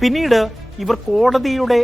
പിന്നീട് ഇവർ കോടതിയുടെ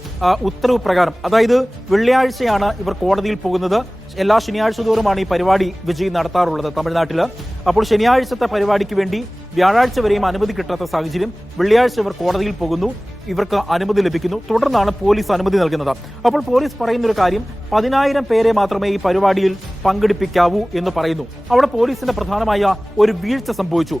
ഉത്തരവ് പ്രകാരം അതായത് വെള്ളിയാഴ്ചയാണ് ഇവർ കോടതിയിൽ പോകുന്നത്. എല്ലാ ശനിയാഴ്ച തോറുമാണ് ഈ പരിപാടി വിജയ് നടത്താറുള്ളത് തമിഴ്നാട്ടിൽ അപ്പോൾ ശനിയാഴ്ചത്തെ പരിപാടിക്ക് വേണ്ടി വ്യാഴാഴ്ച വരെയും അനുമതി കിട്ടാത്ത സാഹചര്യം വെള്ളിയാഴ്ച ഇവർ കോടതിയിൽ പോകുന്നു. ഇവർക്ക് അനുമതി ലഭിക്കുന്നു. തുടർന്നാണ് പോലീസ് അനുമതി നൽകുന്നത്. അപ്പോൾ പോലീസ് പറയുന്ന ഒരു കാര്യം പതിനായിരം പേരെ മാത്രമേ ഈ പരിപാടിയിൽ പങ്കെടുപ്പിക്കാവൂ എന്ന് പറയുന്നു. അവിടെ പോലീസിന്റെ പ്രധാനമായ ഒരു വീഴ്ച സംഭവിച്ചു.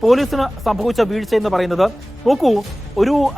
പോലീസിന് സംഭവിച്ച വീഴ്ച എന്ന് പറയുന്നത് നോക്കൂ ഒരു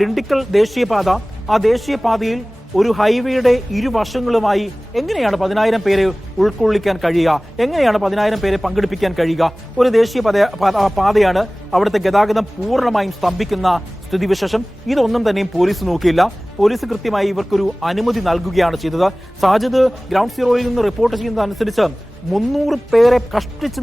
ഡിണ്ടിക്കൽ ദേശീയപാത ആ ദേശീയപാതയിൽ ഒരു ഹൈവേയുടെ ഇരുവശങ്ങളുമായി എങ്ങനെയാണ് പതിനായിരം പേരെ ഉൾക്കൊള്ളിക്കാൻ കഴിയുക? എങ്ങനെയാണ് പതിനായിരം പേരെ പങ്കെടുപ്പിക്കാൻ കഴിയുക? ഒരു ദേശീയ പാത- പാതയാണ് അവിടുത്തെ ഗതാഗതം പൂർണമായും സ്തംഭിക്കുന്ന സ്ഥിതിവിശേഷം ഇതൊന്നും തന്നെയും പോലീസ് നോക്കിയില്ല. പോലീസ് കൃത്യമായി ഇവർക്കൊരു അനുമതി നൽകുകയാണ് ചെയ്തത്. സാജിദ് ഗ്രൗണ്ട് സീറോയിൽ നിന്ന് റിപ്പോർട്ട് ചെയ്യുന്നതനുസരിച്ച് മുന്നൂറ് പേരെ കഷ്ടിച്ച്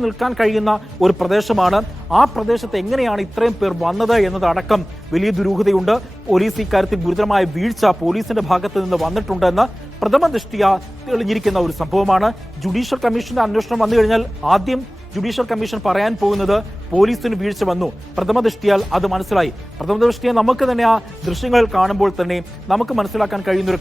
നിൽക്കാൻ കഴിയുന്ന ഒരു പ്രദേശമാണ്. ആ പ്രദേശത്ത് എങ്ങനെയാണ് ഇത്രയും പേർ വന്നത് എന്നതടക്കം വലിയ ദുരൂഹതയുണ്ട്. പോലീസ് ഇക്കാര്യത്തിൽ ഗുരുതരമായ വീഴ്ച പോലീസിന്റെ ഭാഗത്ത് നിന്ന് വന്നിട്ടുണ്ടെന്ന് പ്രഥമ ദൃഷ്ടിയ തെളിഞ്ഞിരിക്കുന്ന ഒരു സംഭവമാണ്. ജുഡീഷ്യൽ കമ്മീഷന്റെ അന്വേഷണം വന്നു കഴിഞ്ഞാൽ ആദ്യം ജുഡീഷ്യൽ കമ്മീഷൻ പറയാൻ പോകുന്നത് പോലീസിന് വീഴ്ച വന്നു. പ്രഥമ ദൃഷ്ടിയാൽ അത് മനസ്സിലായി. പ്രഥമ ദൃഷ്ടിയെ നമുക്ക് തന്നെ ആ ദൃശ്യങ്ങൾ കാണുമ്പോൾ തന്നെ നമുക്ക് മനസ്സിലാക്കാൻ കഴിയുന്ന ഒരു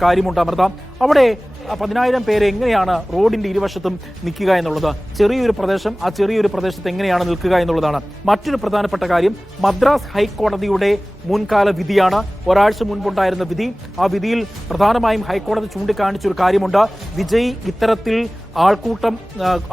കാര്യമുണ്ട് അമൃത. അവിടെ പതിനായിരം പേര് എങ്ങനെയാണ് റോഡിന്റെ ഇരുവശത്തും നിൽക്കുക എന്നുള്ളത്? ചെറിയൊരു പ്രദേശം ആ ചെറിയൊരു പ്രദേശത്ത് എങ്ങനെയാണ് നിൽക്കുക എന്നുള്ളതാണ്. മറ്റൊരു പ്രധാനപ്പെട്ട കാര്യം മദ്രാസ് ഹൈക്കോടതിയുടെ മുൻകാല വിധിയാണ്. ഒരാഴ്ച മുൻപുണ്ടായിരുന്ന വിധി. ആ വിധിയിൽ പ്രധാനമായും ഹൈക്കോടതി ചൂണ്ടിക്കാണിച്ചൊരു കാര്യമുണ്ട്. വിജയ് ഇത്തരത്തിൽ ആൾക്കൂട്ടം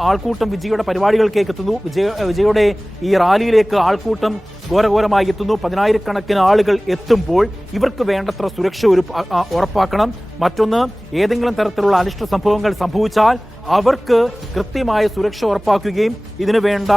ആൾക്കൂട്ടം വിജയുടെ പരിപാടികളിലേക്ക് എത്തുന്നു. വിജയ വിജയുടെ ഈ റാലിയിലേക്ക് ആൾക്കൂട്ടം ഘോരഘോരമായി എത്തുന്നു. പതിനായിരക്കണക്കിന് ആളുകൾ എത്തുമ്പോൾ ഇവർക്ക് വേണ്ടത്ര സുരക്ഷ ഒരു ഉറപ്പാക്കണം. മറ്റൊന്ന് ഏതെങ്കിലും തരത്തിലുള്ള അനിഷ്ട സംഭവങ്ങൾ സംഭവിച്ചാൽ അവർക്ക് കൃത്യമായ സുരക്ഷ ഉറപ്പാക്കുകയും ഇതിനു വേണ്ട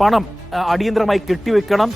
പണം അടിയന്തരമായി കെട്ടിവെക്കണം.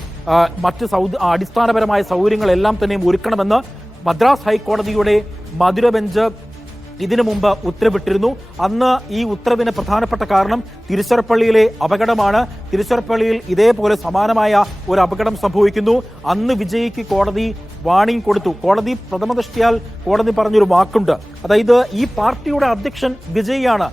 മറ്റ് സൗ- അടിസ്ഥാനപരമായ സൗകര്യങ്ങളെല്ലാം തന്നെയും ഒരുക്കണമെന്ന് മദ്രാസ് ഹൈക്കോടതിയുടെ മധുര ബെഞ്ച് ഇതിനു മുമ്പ് ഉത്തരവിട്ടിരുന്നു. അന്ന് ഈ ഉത്തരവിന് പ്രധാനപ്പെട്ട കാരണം തിരുച്ചിറപ്പള്ളിയിലെ അപകടമാണ്. തിരുച്ചിറപ്പള്ളിയിൽ ഇതേപോലെ സമാനമായ ഒരു അപകടം സംഭവിക്കുന്നു. അന്ന് വിജയിക്ക് കോടതി വാണിംഗ് കൊടുത്തു. കോടതി പ്രഥമദൃഷ്ടിയാൽ കോടതി പറഞ്ഞൊരു വാക്കുണ്ട്. അതായത് ഈ പാർട്ടിയുടെ അധ്യക്ഷൻ വിജയാണ്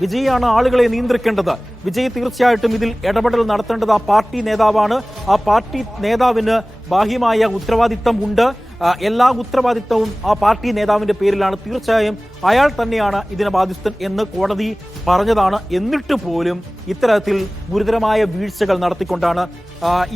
വിജയാണ് ആളുകളെ നിയന്ത്രിക്കേണ്ടത്. വിജയ് തീർച്ചയായിട്ടും ഇതിൽ ഇടപെടൽ നടത്തേണ്ടത് ആ പാർട്ടി നേതാവാണ്. ആ പാർട്ടി നേതാവിന് ബാഹ്യമായ ഉത്തരവാദിത്തം ഉണ്ട്. എല്ലാ ഉത്തരവാദിത്തവും ആ പാർട്ടി നേതാവിന്റെ പേരിലാണ്. തീർച്ചയായും അയാൾ തന്നെയാണ് ഇതിനെ ബാധ്യസ്ഥൻ എന്ന് കോടതി പറഞ്ഞതാണ്. എന്നിട്ട് പോലും ഇത്തരത്തിൽ ഗുരുതരമായ വീഴ്ചകൾ നടത്തിക്കൊണ്ടാണ്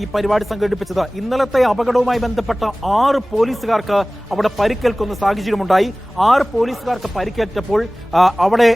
ഈ പരിപാടി സംഘടിപ്പിച്ചത്. ഇന്നലത്തെ അപകടവുമായി ബന്ധപ്പെട്ട ആറ് പോലീസുകാർക്ക് അവിടെ പരിക്കേൽക്കുന്ന സാഹചര്യമുണ്ടായി. ആറ് പോലീസുകാർക്ക് പരിക്കേറ്റപ്പോൾ അവിടെ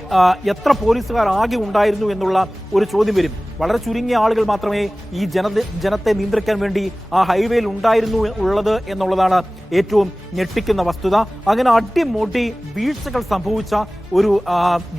എത്ര പോലീസുകാർ ആകെ ഉണ്ടായിരുന്നു എന്നുള്ള ഒരു ചോദ്യം വരും. വളരെ ചുരുങ്ങിയ ആളുകൾ മാത്രമേ ഈ ജനത ജനത്തെ നിയന്ത്രിക്കാൻ വേണ്ടി ആ ഹൈവേയിൽ ഉണ്ടായിരുന്നു ഉള്ളത് എന്നുള്ളതാണ് ഏറ്റവും ഞെട്ടിക്കുന്ന വസ്തുത. അങ്ങനെ അടിമുടി വീഴ്ചകൾ സംഭവിച്ച ഒരു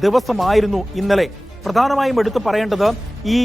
ദിവസമായിരുന്നു ഇന്നലെ. പ്രധാനമായും എടുത്തു പറയേണ്ടത് ഈ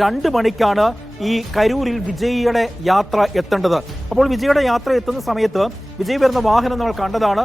രണ്ട് മണിക്കാണ് ഈ കരൂരിൽ വിജയിയുടെ യാത്ര എത്തേണ്ടത്. അപ്പോൾ വിജയുടെ യാത്ര എത്തുന്ന സമയത്ത് വിജയ് വരുന്ന വാഹനം നമ്മൾ കണ്ടതാണ്.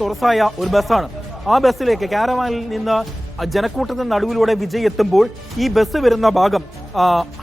തുറസായ ഒരു ബസ്സാണ്. ആ ബസ്സിലേക്ക് കാരവാനിൽ നിന്ന് ജനക്കൂട്ടത്തിന് നടുവിലൂടെ വിജയ് എത്തുമ്പോൾ ഈ ബസ് വരുന്ന ഭാഗം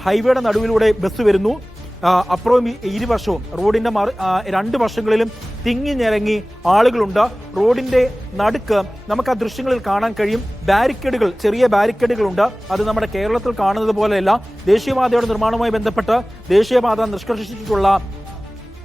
ഹൈവേയുടെ നടുവിലൂടെ ബസ് വരുന്നു. അപ്പുറവും ഇരുവശവും റോഡിന്റെ രണ്ട് വശങ്ങളിലും തിങ്ങി ഞെരങ്ങി ആളുകളുണ്ട്. റോഡിന്റെ നടുക്ക് നമുക്ക് ആ ദൃശ്യങ്ങളിൽ കാണാൻ കഴിയും. ബാരിക്കേഡുകൾ ചെറിയ ബാരിക്കേഡുകളുണ്ട്. അത് നമ്മുടെ കേരളത്തിൽ കാണുന്നത് പോലെയല്ല. ദേശീയപാതയുടെ നിർമ്മാണവുമായി ബന്ധപ്പെട്ട് ദേശീയപാത നിഷ്കർഷിച്ചിട്ടുള്ള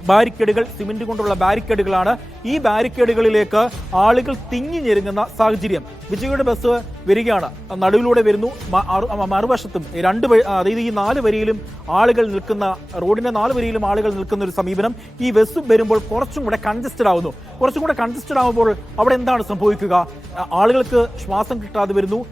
ബാരിക്കേഡുകൾ സിമെന്റ് കൊണ്ടുള്ള ബാരിക്കേഡുകളാണ്. ഈ ബാരിക്കേഡുകളിലേക്ക് ആളുകൾ തിങ്ങി ഞെരുങ്ങുന്ന സാഹചര്യം. വിജയുടെ ബസ് വരികയാണ്. നടുവിലൂടെ വരുന്നു. മറുവശത്തും രണ്ട് അതായത് ഈ നാല് വരിയിലും ആളുകൾ നിൽക്കുന്ന റോഡിന്റെ നാല് വരിയിലും ആളുകൾ നിൽക്കുന്ന ഒരു സമീപനം ഈ ബസ് വരുമ്പോൾ കുറച്ചും കൂടെ കൺജസ്റ്റഡ് ആവുന്നു. കുറച്ചും കൂടെ കൺജസ്റ്റഡ് ആവുമ്പോൾ അവിടെ എന്താണ് സംഭവിക്കുക? ആളുകൾക്ക് ശ്വാസം കിട്ടാതെ വരുന്നു.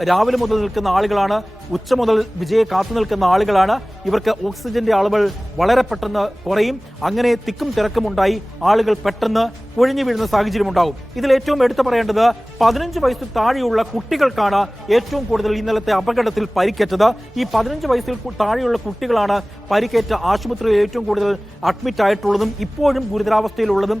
രാവിലെ മുതൽ നിൽക്കുന്ന ആളുകളാണ്. ഉച്ച മുതൽ വിജയെ കാത്തു നിൽക്കുന്ന ആളുകളാണ്. ഇവർക്ക് ഓക്സിജന്റെ അളവൾ വളരെ പെട്ടെന്ന് കുറയും. അങ്ങനെ തിക്കും തിരക്കും ഉണ്ടായി. ആളുകൾ പെട്ടെന്ന് ഒഴിഞ്ഞു വീഴുന്ന സാഹചര്യം ഉണ്ടാവും. ഇതിൽ ഏറ്റവും എടുത്തു പറയേണ്ടത് പതിനഞ്ച് വയസ്സ് താഴെയുള്ള കുട്ടികൾക്കാണ് ഏറ്റവും കൂടുതൽ ഇന്നലത്തെ അപകടത്തിൽ പരിക്കേറ്റത്. ഈ പതിനഞ്ച് വയസ്സിൽ താഴെയുള്ള കുട്ടികളാണ് പരിക്കേറ്റ ആശുപത്രിയിൽ ഏറ്റവും കൂടുതൽ അഡ്മിറ്റ് ആയിട്ടുള്ളതും ഇപ്പോഴും ഗുരുതരാവസ്ഥയിലുള്ളതും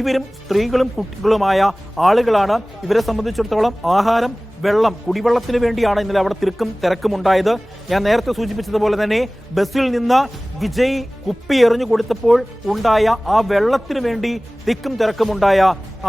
ഇവരും സ്ത്രീകളും കുട്ടികളുമായ ആളുകളാണ്. ഇവരെ സംബന്ധിച്ചിടത്തോളം ആഹാരം വെള്ളം കുടിവെള്ളത്തിന് വേണ്ടിയാണ് ഇന്നലെ അവിടെ തിരക്കും തിരക്കും ഉണ്ടായത് ഞാൻ നേരത്തെ സൂചിപ്പിച്ചതുപോലെ തന്നെ ബസ്സിൽ നിന്ന് വിജയ് കുപ്പി എറിഞ്ഞു കൊടുത്തപ്പോൾ ഉണ്ടായ ആ വെള്ളത്തിന് വേണ്ടി തിക്കും തിരക്കും ഉണ്ടായ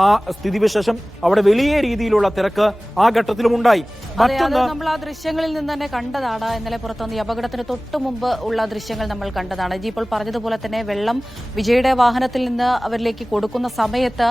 ആ സ്ഥിതിവിശേഷം അവിടെ വലിയ രീതിയിലുള്ള തിരക്ക് ആ ഘട്ടത്തിലും ഉണ്ടായി മറ്റൊന്ന് നമ്മൾ ആ ദൃശ്യങ്ങളിൽ നിന്ന് തന്നെ കണ്ടതാണ്. ഇന്നലെ പുറത്തുനിന്ന് അപകടത്തിന് തൊട്ട് മുമ്പ് ഉള്ള ദൃശ്യങ്ങൾ നമ്മൾ കണ്ടതാണ്. ജി ഇപ്പോൾ പറഞ്ഞതുപോലെ തന്നെ വെള്ളം വിജയുടെ വാഹനത്തിൽ നിന്ന് അവരിലേക്ക് കൊടുക്കുന്ന സമയത്ത്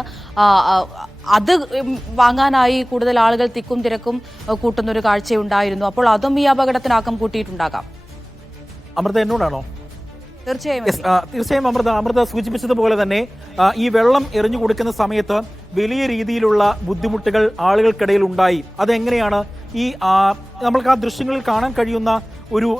അത് വാങ്ങാനായി കൂടുതൽ ആളുകൾ തിക്കും തിരക്കും കൂട്ടുന്ന ഒരു കാഴ്ചയുണ്ടായിരുന്നു. അപ്പോൾ അതും ഈ അപകടത്തിന് ആക്കം കൂട്ടിയിട്ടുണ്ടാകാം. അമൃത എന്നോടാണോ? തീർച്ചയായും തീർച്ചയായും അമൃത. അമൃത സൂചിപ്പിച്ചതുപോലെ തന്നെ ഈ വെള്ളം എറിഞ്ഞു കൊടുക്കുന്ന സമയത്ത് വലിയ രീതിയിലുള്ള ബുദ്ധിമുട്ടുകൾ ആളുകൾക്കിടയിൽ ഉണ്ടായി. അതെങ്ങനെയാണ് ഈ നമ്മൾക്ക് ആ ദൃശ്യങ്ങളിൽ കാണാൻ കഴിയുന്ന ഒരു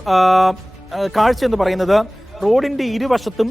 കാഴ്ച എന്ന് പറയുന്നത്? റോഡിന്റെ ഇരുവശത്തും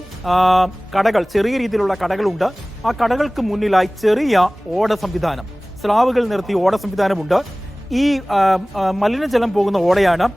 കടകൾ ചെറിയ രീതിയിലുള്ള കടകളുണ്ട്. ആ കടകൾക്ക് മുന്നിലായി ചെറിയ ഓട സംവിധാനം സ്ലാവുകൾ നിർത്തി ഓട സംവിധാനമുണ്ട്. ഈ മലിനജലം പോകുന്ന ഓടയാണ്.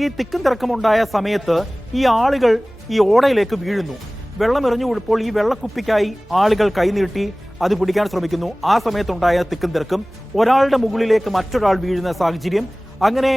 ഈ തിക്കും തിരക്കമുണ്ടായ സമയത്ത് ഈ ആളുകൾ ഈ ഓടയിലേക്ക് വീഴുന്നു. വെള്ളം എറിഞ്ഞു കൊടുപ്പോൾ ഈ വെള്ളക്കുപ്പിക്കായി ആളുകൾ കൈനീട്ടി അത് പിടിക്കാൻ ശ്രമിക്കുന്നു. ആ സമയത്തുണ്ടായ തിക്കും തിരക്കും ഒരാളുടെ മുകളിലേക്ക് മറ്റൊരാൾ വീഴുന്ന സാഹചര്യം. അങ്ങനെ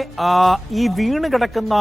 ഈ വീണ് കിടക്കുന്ന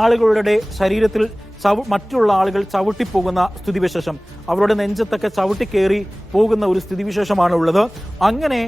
ആളുകളുടെ ശരീരത്തിൽ ചവ മറ്റുള്ള ആളുകൾ ചവിട്ടിപ്പോകുന്ന സ്ഥിതിവിശേഷം. അവരുടെ നെഞ്ചത്തൊക്കെ ചവിട്ടിക്കേറി പോകുന്ന ഒരു സ്ഥിതിവിശേഷമാണ് ഉള്ളത് അങ്ങനെ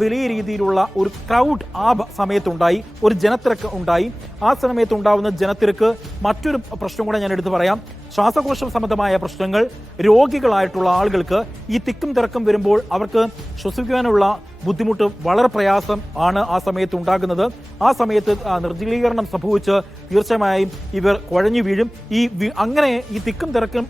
വലിയ രീതിയിലുള്ള ഒരു ക്രൗഡ് ആ സമയത്തുണ്ടായി ഒരു ജനത്തിരക്ക് ഉണ്ടായി. ആ സമയത്ത് ഉണ്ടാവുന്ന ജനത്തിരക്ക് മറ്റൊരു പ്രശ്നം കൂടെ ഞാൻ എടുത്തു പറയാം. ശ്വാസകോശ സംബന്ധമായ പ്രശ്നങ്ങൾ രോഗികളായിട്ടുള്ള ആളുകൾക്ക് ഈ തിക്കും തിരക്കും വരുമ്പോൾ അവർക്ക് ശ്വസിക്കാനുള്ള ബുദ്ധിമുട്ട് വളരെ പ്രയാസം ആണ് ആ സമയത്ത് ഉണ്ടാകുന്നത് ആ സമയത്ത് നിർജലീകരണം സംഭവിച്ച് തീർച്ചയായും ഇവർ കുഴഞ്ഞു വീഴും. ഈ അങ്ങനെ ഈ തിക്കും തിരക്കും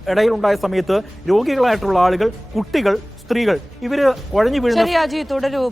ഇടയിലുണ്ടായ സമയത്ത് രോഗികളായിട്ടുള്ള ആളുകൾ കുട്ടികൾ സ്ത്രീകൾ ഇവർ കുഴഞ്ഞു വീഴുന്ന തുടരൂ.